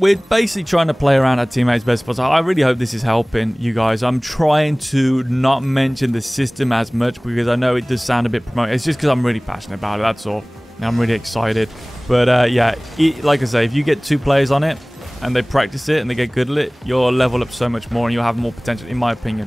We're basically trying to play around our teammates' best spots. I really hope this is helping you guys. I'm trying to not mention the system as much because I know it does sound a bit promoted. It's just because I'm really passionate about it, that's all. I'm really excited. But uh, yeah, it, like I say, if you get two players on it and they practice it and they get good at it, you'll level up so much more and you'll have more potential, in my opinion.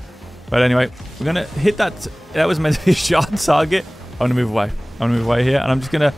But anyway, we're going to hit that. That was meant to be a shot target. I'm going to move away. I'm going to move away here and I'm just going to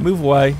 move away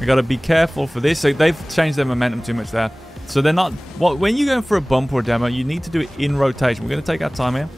we got to be careful for this. So they've changed their momentum too much there. So they're not... What, when you're going for a bump or a demo, you need to do it in rotation. We're going to take our time here.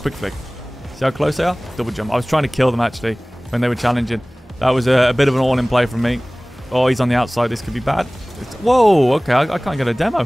Quick flick. See how close they are? Double jump. I was trying to kill them, actually, when they were challenging. That was a, a bit of an all-in play from me. Oh, he's on the outside. This could be bad. It's, whoa, okay. I, I can't get a demo. I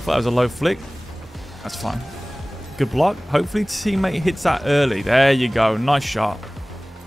thought that was a low flick. That's fine. Good block. Hopefully teammate hits that early. There you go. Nice shot.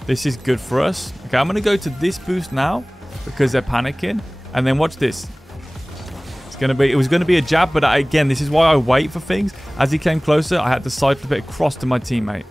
This is good for us. Okay, I'm going to go to this boost now because they're panicking. And then watch this. It's going to be, it was going to be a jab, but I, again, this is why I wait for things. As he came closer, I had to side flip it across to my teammate.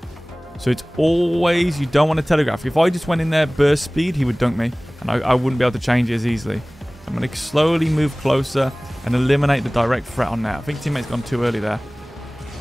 So it's always, you don't want to telegraph. If I just went in there burst speed, he would dunk me. And I, I wouldn't be able to change it as easily. I'm going to slowly move closer and eliminate the direct threat on that. I think teammate's gone too early there.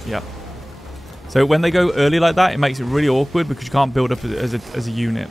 Yep. So when they go early like that, it makes it really awkward because you can't build up as a, as a unit.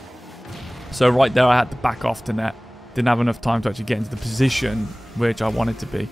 So right there, I had to back off to net. Didn't have enough time to actually get into the position which I wanted to be.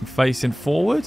I'm facing forward.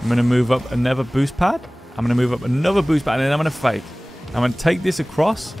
I'm going to move up another boost pad. I'm going to move up another boost pad, and then I'm going to fake. I'm going to take this across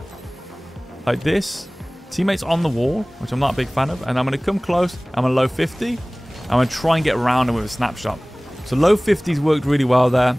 like this. Teammates on the wall, which I'm not a big fan of. And I'm going to come close. I'm a low 50. I'm going to try and get around him with a snapshot. So low 50s worked really well there.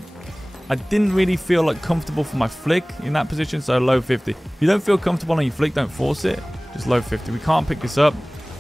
I didn't really feel like comfortable for my flick in that position, so low 50. If you don't feel comfortable on your flick, don't force it. Just low 50. We can't pick this up.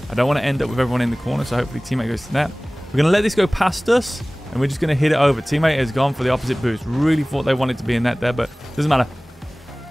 I don't want to end up with everyone in the corner, so hopefully teammate goes to net. We're going to let this go past us, and we're just going to hit it over. Teammate has gone for the opposite boost. Really thought they wanted to be in net there, but doesn't matter.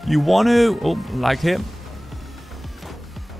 You want to, oh, lag here.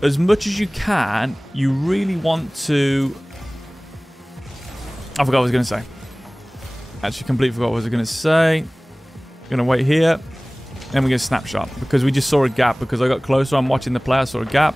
As much as you can, you really want to... I forgot what I was going to say. Actually, completely forgot what I was going to say. Going to wait here. And we're going to snapshot. Because we just saw a gap. Because I got closer. I'm watching the player. I saw a gap.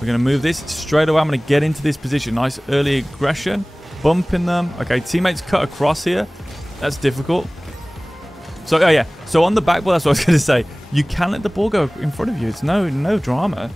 We're going to move this. Straight away, I'm going to get into this position. Nice early aggression. Bumping them. Okay, teammates cut across here. That's difficult. So, oh yeah. So on the back ball, that's what I was going to say. You can let the ball go in front of you. It's no, no drama.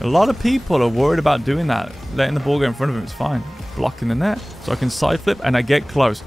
A lot of people are worried about doing that. Letting the ball go in front of them. It's fine. Blocking the net. So I can side flip and I get close.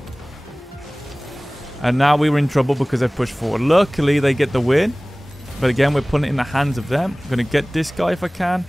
And now we were in trouble because they pushed forward. Luckily, they get the win. But again, we're putting it in the hands of them. I'm going to get this guy if I can.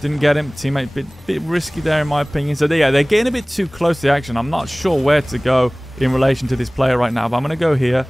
Didn't get him. Teammate, bit, bit risky there in my opinion. So yeah, they're getting a bit too close to the action. I'm not sure where to go in relation to this player right now. But I'm going to go here.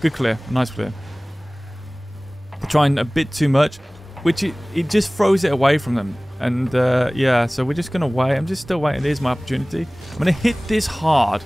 Good clear. Nice clear. They're trying a bit too much. Which it, it just throws it away from them. And uh, yeah, so we're just going to wait. I'm just still waiting. Here's my opportunity. I'm going to hit this hard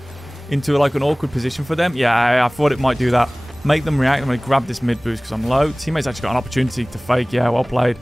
into like an awkward position for them. Yeah, I, I thought it might do that. Make them react. I'm going to grab this mid boost because I'm low. Teammates actually got an opportunity to fake. Yeah, well played.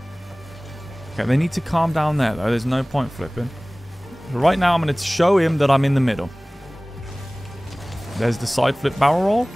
Okay, they need to calm down there though. There's no point flipping. So right now I'm going to show him that I'm in the middle. There's the side flip barrel roll.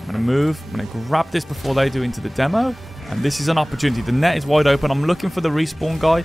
I'm going to move. I'm going to grab this before they do into the demo. And this is an opportunity. The net is wide open. I'm looking for the respawn guy.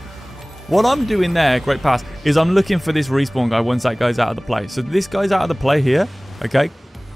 What I'm doing there, great pass, is I'm looking for this respawn guy once that guy's out of the play. So this guy's out of the play here, okay?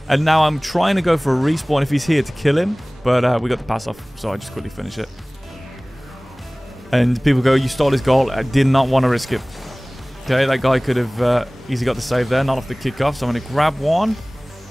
And now I'm trying to go for a respawn if he's here to kill him. But uh, we got the pass off, so I just quickly finish it. And people go, you stole his goal. I did not want to risk it. Okay, that guy could have uh, easily got the save there, not off the kickoff. So I'm going to grab one,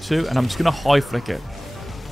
two, and I'm just going to high flick it.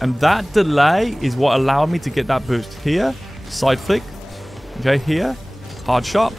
And that delay is what allowed me to get that boost. Here, side flick. Okay, here, hard shot.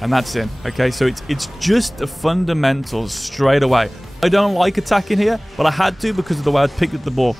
And that's in. Okay, so it's it's just the fundamentals straight away. I don't like attacking here, but I had to because of the way I picked up the ball.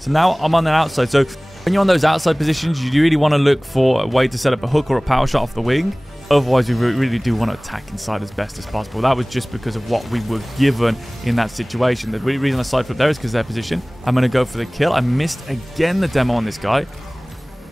So now I'm on the outside. So when you're on those outside positions, you really want to look for a way to set up a hook or a power shot off the wing. Otherwise, we really do want to attack inside as best as possible. That was just because of what we were given in that situation. The reason I side flip there is because of their position. I'm going to go for the kill. I missed again the demo on this guy.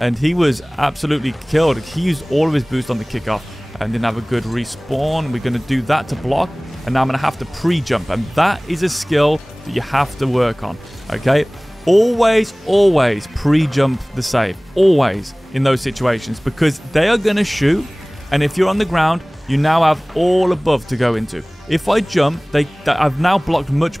And he was absolutely killed. He used all of his boost on the kickoff and didn't have a good respawn. We're going to do that to block. And now I'm going to have to pre-jump. And that is a skill that you have to work on. Okay? Always, always pre-jump the save. Always in those situations. Because they are going to shoot. And if you're on the ground, you now have all above to go into. If I jump, they, I've now blocked much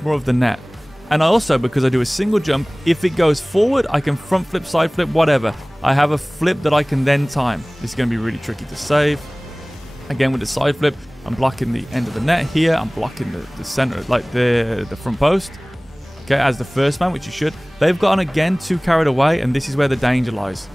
more of the net. And I also, because I do a single jump, if it goes forward, I can front flip, side flip, whatever. I have a flip that I can then time. This is going to be really tricky to save. Again, with the side flip, I'm blocking the end of the net here. I'm blocking the, the center, like the, the front post. Okay, as the first man, which you should. They've gotten again too carried away, and this is where the danger lies.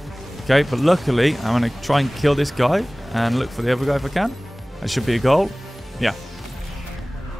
Okay, but luckily, I'm going to try and kill this guy and look for the other guy if I can. That should be a goal. Yeah,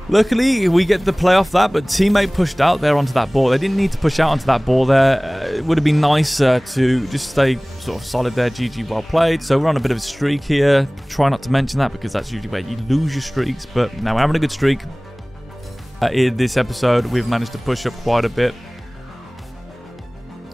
Luckily, we get the play off that, but teammate pushed out there onto that ball. They didn't need to push out onto that ball there. Uh, it would have been nicer to just stay sort of solid there. GG, well played. So we're on a bit of a streak here. Try not to mention that because that's usually where you lose your streaks. But now we're having a good streak. Uh, in this episode, we've managed to push up quite a bit.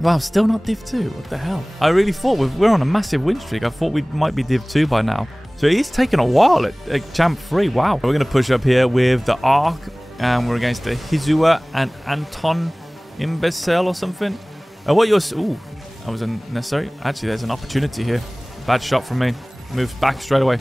Wow, still not Div 2. What the hell? I really thought we're on a massive win streak. I thought we might be Div 2 by now. So he's taken a while at, at Champ 3. Wow. We're going to push up here with the Ark. And we're against the Hizua and Anton Imbecile or something. And what you're... Ooh, that was unnecessary. Actually, there's an opportunity here. Bad shot from me. Moves back straight away.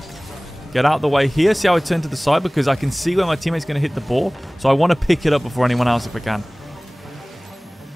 Get out of the way here. See how I turn to the side? Because I can see where my teammate's going to hit the ball. So I want to pick it up before anyone else if I can.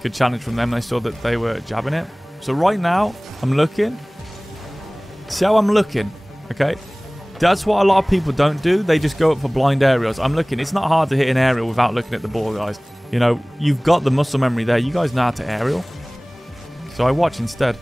Good challenge from them. They saw that they were jabbing it. So right now, I'm looking. See how I'm looking? Okay. That's what a lot of people don't do. They just go up for blind aerials. I'm looking. It's not hard to hit an aerial without looking at the ball, guys. You know, you've got the muscle memory there. You guys know how to aerial. So I watch instead.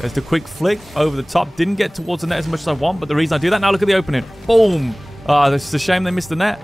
There's the quick flick over the top. Didn't get towards the net as much as I want, but the reason I do that, now look at the opening. Boom! Ah, uh, it's a shame they missed the net.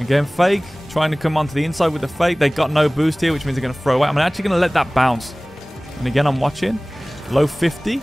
Again, fake. Trying to come onto the inside with the fake. They got no boost here, which means they're going to throw away. I'm actually going to let that bounce. And again, I'm watching. Low 50.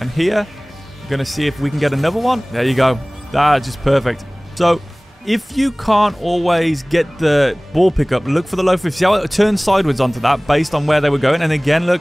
And here, I'm Going to see if we can get another one. There you go. That's just perfect. So, if you can't always get the ball pickup, look for the low 50. See how it turns sideways onto that based on where they were going. And again, look,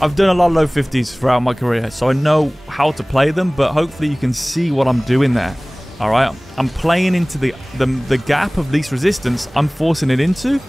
I've done a lot of low 50s throughout my career, so I know how to play them, but hopefully you can see what I'm doing there. All right, I'm playing into the, the, the gap of least resistance. I'm forcing it into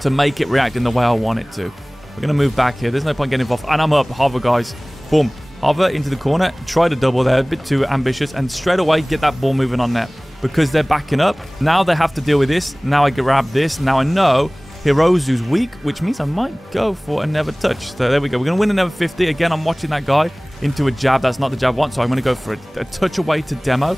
to make it react in the way I want it to. We're going to move back here. There's no point getting involved. And I'm up. Hover, guys. Boom. Hover into the corner, try to double there, a bit too ambitious, and straight away get that ball moving on net. Because they're backing up, now they have to deal with this. Now I grab this. Now I know Hirozu's weak, which means I might go for a never touch. So there we go. We're going to win a never 50. Again, I'm watching that guy into a jab. That's not the jab I want, so I'm going to go for a, a touch away to demo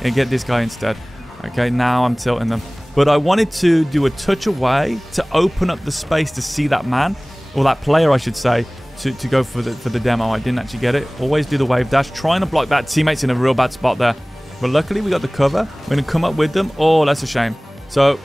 and get this guy instead. Okay, now I'm tilting them. But I wanted to do a touch away to open up the space to see that man, or that player, I should say, to, to go for the for the demo. I didn't actually get it. Always do the wave dash. Trying to block that. Teammate's in a real bad spot there. But luckily, we got the cover. We're going to come up with them. Oh, that's a shame. So,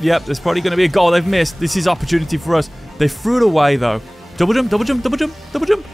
yep, there's probably going to be a goal they've missed. This is opportunity for us. They threw it away, though. Double jump, double jump, double jump, double jump.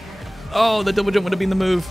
Oh, the double jump would have been the move.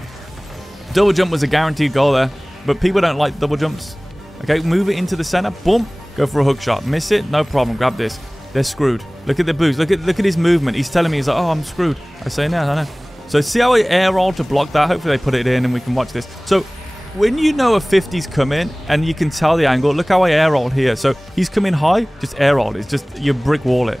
Double jump was a guaranteed goal there. But people don't like double jumps. Okay, move it into the center. Boom. Go for a hook shot. Miss it. No problem. Grab this. They're screwed. Look at the boost. Look at look at his movement. He's telling me he's like, oh, I'm screwed. I say, no, I know. So see how I air roll to block that? Hopefully they put it in and we can watch this. So when you know a 50's coming and you can tell the angle, look how I air rolled here. So he's coming high, just air roll. It's just you brick wall it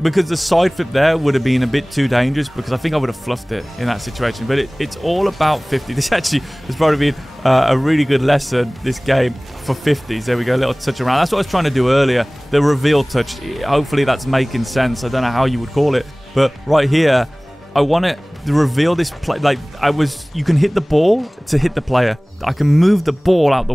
because the side flip there would have been a bit too dangerous because I think I would have fluffed it in that situation. But it, it's all about 50. This actually has probably been uh, a really good lesson, this game, for 50s. There we go, a little touch around. That's what I was trying to do earlier, the reveal touch. Hopefully that's making sense. I don't know how you would call it. But right here, I want to reveal this play. Like, I was, you can hit the ball to hit the player. I can move the ball out the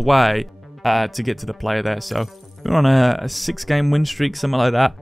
way uh, to get to the player there. So we're on a, a six-game win streak, something like that.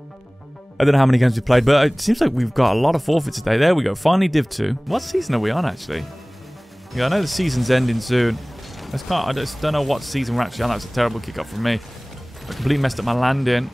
I don't know how many games we played, but it seems like we've got a lot of forfeits today. There we go. Finally Div 2. What season are we on, actually? Yeah, I know the season's ending soon. I, just can't, I just don't know what season we're actually on. That was a terrible kick from me. I completely messed up my landing.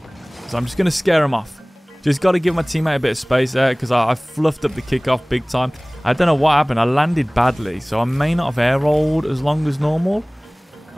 So I'm just going to scare him off. Just got to give my teammate a bit of space there because I, I, fluffed up the kickoff big time. I don't know what happened. I landed badly, so I may not have air rolled as long as normal.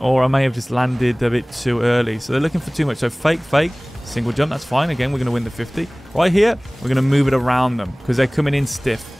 Or I may have just landed a bit too early. So they're looking for too much. So fake, fake. Single jump, that's fine. Again, we're going to win the 50. Right here, we're going to move it around them because they're coming in stiff.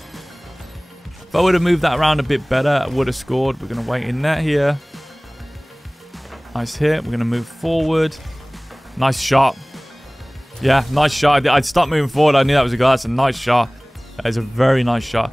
If I would have moved that around a bit better, I would have scored. We're going to wait in net here. Nice hit. We're going to move forward. Nice shot. Yeah, nice shot. I'd stop moving forward. I knew that was a goal. That's a nice shot. That is a very nice shot.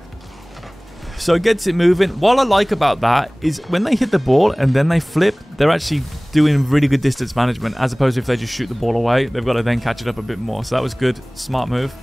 So it gets it moving. What I like about that is when they hit the ball and then they flip, they're actually doing really good distance management as opposed to if they just shoot the ball away. They've got to then catch it up a bit more. So that was good. Smart move.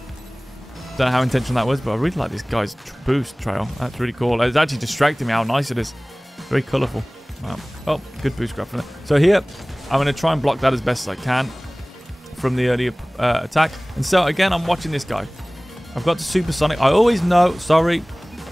Don't know how intentional that was, but I really like this guy's boost trail. That's really cool. It's actually distracting me how nice it is. Very colourful. Um, oh, good boost grab from there. So here, I'm going to try and block that as best as I can from the early uh, attack. And so again, I'm watching this guy. I've got the supersonic. I always know, sorry,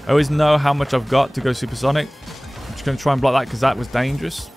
I always know how much I've got to go supersonic. I'm just going to try and block that because that was dangerous.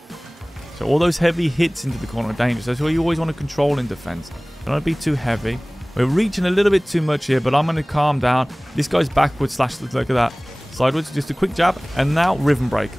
So all those heavy hits into the corner are dangerous. That's what you always want to control in defense. Don't want to be too heavy. We're reaching a little bit too much here, but I'm going to calm down. This guy's backwards slash, look at that. Sideways, just a quick jab, and now rhythm break.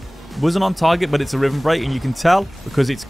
Wasn't on target, but it's a rhythm break, and you can tell because it's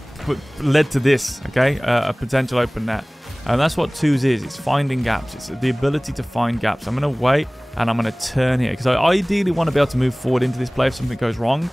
led to this, okay? Uh, a potential open net. And that's what twos is. It's finding gaps. It's the ability to find gaps. I'm going to wait and I'm going to turn here because I ideally want to be able to move forward into this play if something goes wrong.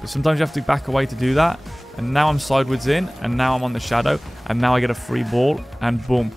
But sometimes you have to back away to do that. And now I'm sideways in and now I'm on the shadow and now I get a free ball and boom.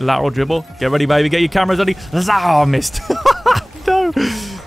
Lateral dribble. Get ready, baby. Get your cameras ready. Oh, missed. no.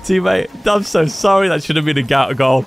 Teammate, I'm so sorry. That should have been a goal.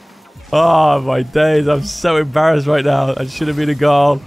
Oh, my days. I'm so embarrassed right now. I should have been a goal.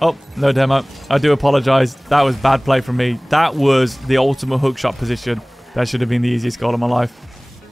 Oh, no demo. I do apologize. That was bad play from me. That was the ultimate hook shot position. That should have been the easiest goal of my life.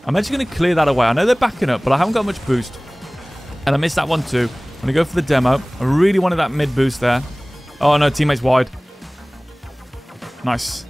I'm actually going to clear that away. I know they're backing up, but I haven't got much boost. And I missed that one too. I'm going to go for the demo. I really wanted that mid boost there. Oh, no. Teammates wide. Nice.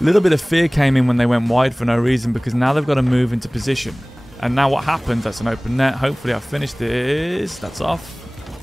A little bit of fear came in when they went wide for no reason because now they've got to move into position. And now what happens? That's an open net. Hopefully I finish this. That's off.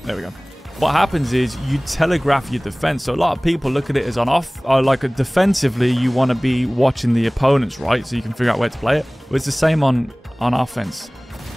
There we go what happens is you telegraph your defense. So a lot of people look at it as on off, or like a defensively, you want to be watching the opponents, right? So you can figure out where to play it. But it's the same on, on offense.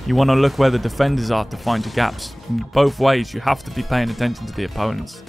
You want to look where the defenders are to find your gaps. In both ways, you have to be paying attention to the opponents.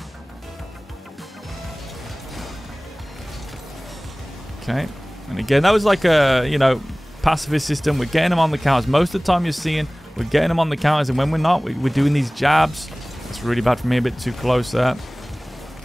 Okay. And again, that was like a, you know, pacifist system. We're getting them on the counters. Most of the time you're seeing, we're getting them on the counters. And when we're not, we're doing these jabs that's really bad for me. A bit too close there.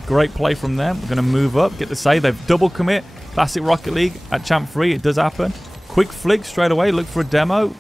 Great play from them. We're going to move up. Get the save. They've double commit. Classic Rocket League at Champ 3. It does happen. Quick flick straight away. Look for a demo.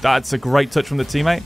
That's a great touch from the teammate.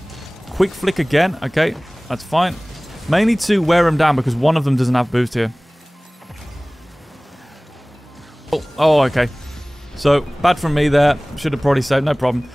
Quick flick again. Okay, that's fine. Mainly to wear them down because one of them doesn't have boost here. Oh, oh okay. So, bad from me there. Should have probably saved. No problem.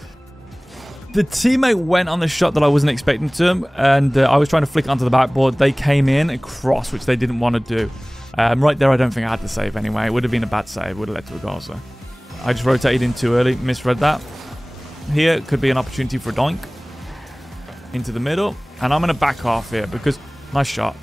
The teammate went on the shot that I wasn't expecting to, and uh, I was trying to flick onto the backboard. They came in across, which they didn't want to do. Um, right there, I don't think I had to save anyway. It would have been a bad save. Would have led to a goal, so. I just rotated in too early. Misread that. Here could be an opportunity for a doink. Into the middle. And I'm going to back off here because... Nice shot.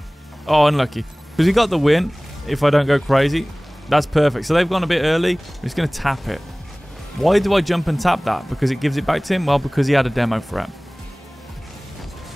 Oh, unlucky. Because he got the win, if I don't go crazy. That's perfect. So they've gone a bit early. I'm just going to tap it. Why do I jump and tap that? Because it gives it back to him? Well, because he had a demo it. I'm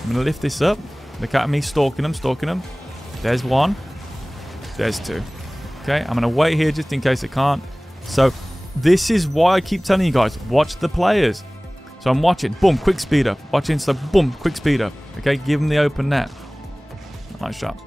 going to lift this up. Look at me stalking him, stalking him. There's one. There's two. Okay, I'm going to wait here just in case I can't. So, this is why I keep telling you guys, watch the players. So I'm watching. Boom, quick speed up. Watching, so boom, quick speed up. Okay, give him the open net. Nice shot.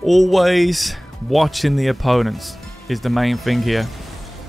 Always watching the opponents is the main thing here.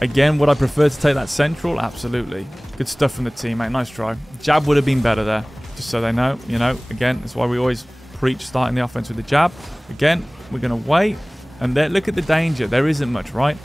Again, would I prefer to take that central? Absolutely. Good stuff from the teammate. Nice try. Jab would have been better there, just so they know. You know, again, that's why we always preach starting the offense with the jab. Again, we're going to wait. And there, look at the danger. There isn't much, right?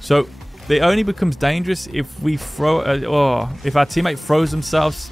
So it only becomes dangerous if we throw, uh, oh, if our teammate throws themselves.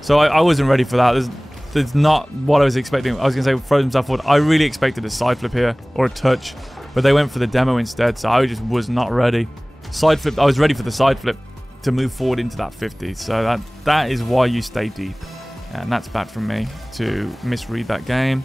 So I, I wasn't ready for that. There's, there's not what I was expecting. I was going to say throw themselves forward. I really expected a side flip here or a touch, but they went for the demo instead. So I just was not ready. Side flip. I was ready for the side flip to move forward into that 50. So that that is why you stay deep. And that's bad from me to misread that game.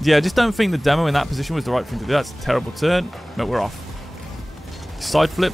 Yeah, I just don't think the demo in that position was the right thing to do. That's a terrible turn. But we're off. Side flip.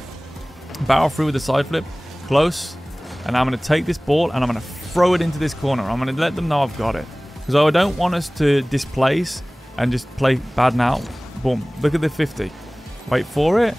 Barrel through with the side flip. Close. And I'm going to take this ball and I'm going to throw it into this corner. I'm going to let them know I've got it. Because I don't want us to displace and just play bad now. Boom. Look at the 50. Wait for it.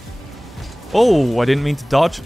Oh, I didn't mean to dodge.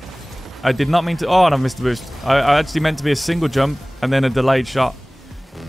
I did not mean to... Oh, and I missed the boost. I, I, actually meant to be a single jump and then a delayed shot.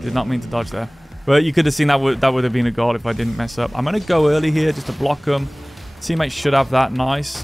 Did not mean to dodge there. But you could have seen that would, that would have been a goal if I didn't mess up. I'm going to go early here just to block them. Teammates should have that. Nice.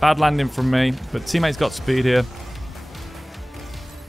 Bad landing from me, but teammates got speed here.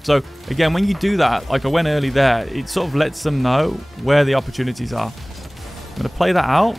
So, again, when you do that, like I went early there, it sort of lets them know where the opportunities are. I'm going to play that out.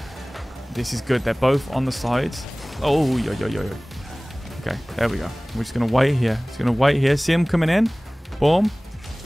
This is good. They're both on the sides. Oh, yo, yo, yo, yo. Okay, there we go. We're just going to wait here. Just going to wait here. See him coming in. Boom.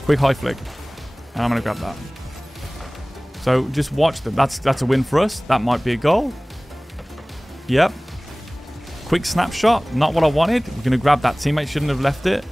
Quick high flick. And I'm going to grab that. So just watch them. That's that's a win for us. That might be a goal. Yep. Quick snapshot. Not what I wanted. We're going to grab that. Teammate shouldn't have left it.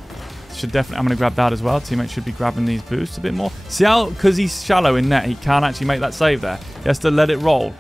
Should definitely. I'm going to grab that as well. Teammate should be grabbing these boosts a bit more. See how, because he's shallow in net, he can't actually make that save there. He has to let it roll.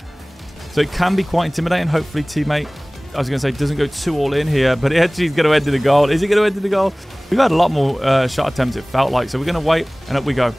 So it can be quite intimidating. Hopefully teammate, I was going to say, doesn't go too all in here, but it actually is going to enter the goal. Is he going to enter the goal? We've had a lot more uh, shot attempts, it felt like. So we're going to wait, and up we go.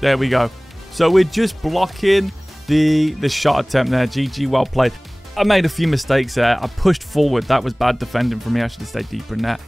There we go. So we're just blocking the, the shot attempt there. GG, well played. I made a few mistakes there. I pushed forward. That was bad defending from me. I should have stayed deeper in net.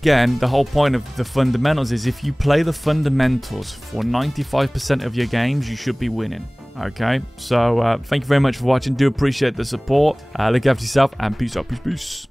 Again, the whole point of the fundamentals is if you play the fundamentals for 95% of your games, you should be winning. Okay, so uh, thank you very much for watching. Do appreciate the support. Uh, look after yourself and peace out. Peace, peace.